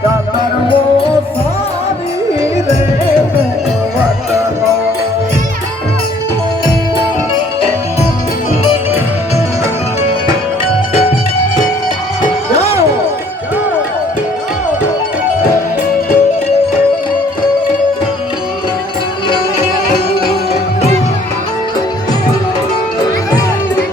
Got a lot of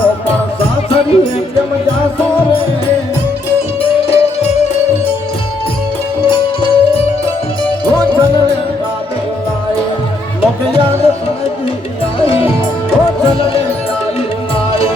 તો પણ સાસરીએ કેમ જાશો રે ઓ ચલણે કાલે લાય મગયાદ સજી આઈ ઓ ચલણે કાલે લાય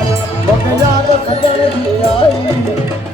મગયાદ સજી આઈ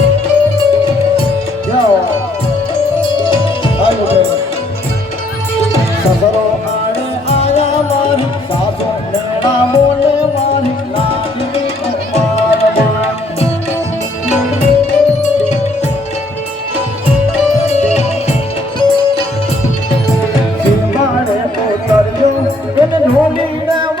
એને ઢોલીડા